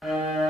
từ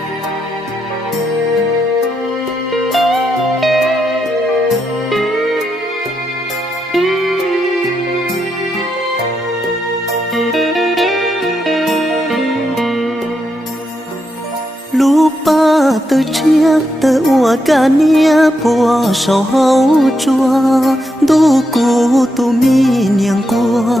tự ua cả nia bùa sầu hấu chua, đu cú tu mi niang cua,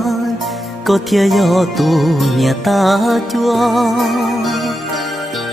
có thia yo tu nhà ta chua.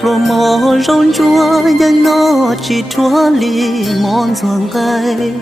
Pro mò rong chua, nhưng nó chỉ chua li mòn giòn cây,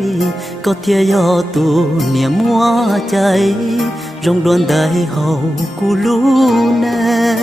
có thia yo tu nhà mua cháy rong đoan đại hậu cu lu nè.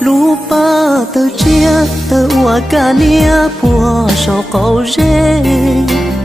Lupa tơ chia tơ ua ca nia, pua so cầu rê.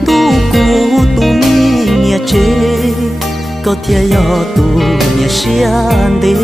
Tu cu, tu mi nia chê. Có thia yo, tu nia xian đê.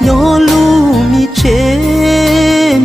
Nhỏ lu mi chê,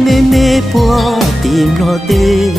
mê mê pua tìm lo đê.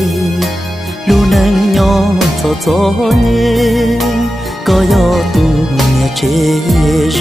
Lu nâng nhỏ cho cho nhé có yo, tu nia chê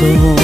rồi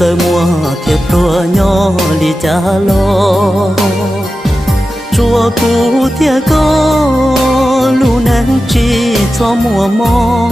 sơ mua thiệp rùa nhỏ li cha lo chùa cũ thiệt có lu nén chi cho mùa mò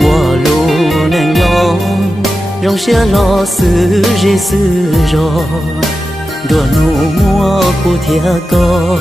mùa lu nén nhỏ rong xe lo sư rì sư rò đùa nụ mùa cũ thiệt có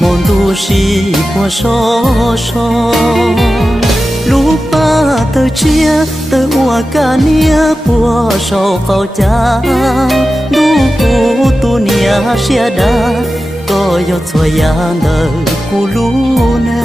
môn tu si qua so so lúc ba tờ chia tờ ua ca nia bùa sầu phao cha đu cu tu nia xia đa có yo chua ya nờ cu lu na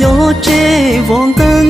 nhớ chê vong cân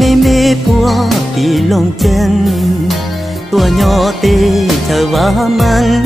mê mê bùa đi lòng chân tua nhỏ tê chờ vã măng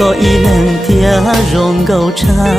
có ý lần thia rong gầu cha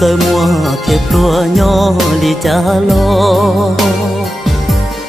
nên giờ mùa thiệp đùa nhỏ đi cha lo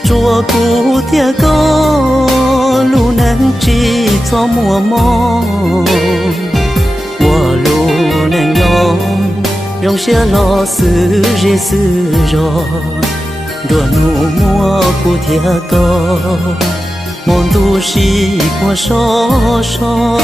chùa cũ thiệt có lu nén chi cho mùa mò mùa lu nén nhỏ rong xe lo xứ rê xứ rò. Đùa nụ mùa cũ thiệt có mòn tu si qua so so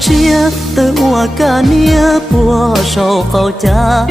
chia tờ ua ca nia bùa sầu khẩu cha.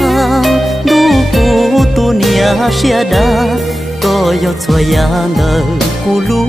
Đu cu tu nia xia đa, có yo chua ya nờ cu lu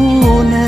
na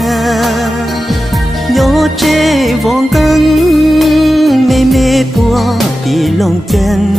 yo chê vong cân, mê mê bùa đi lòng chân.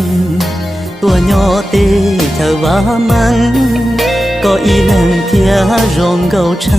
Tua nhỏ tê chờ vã măng, có y lần thia rong gầu cha.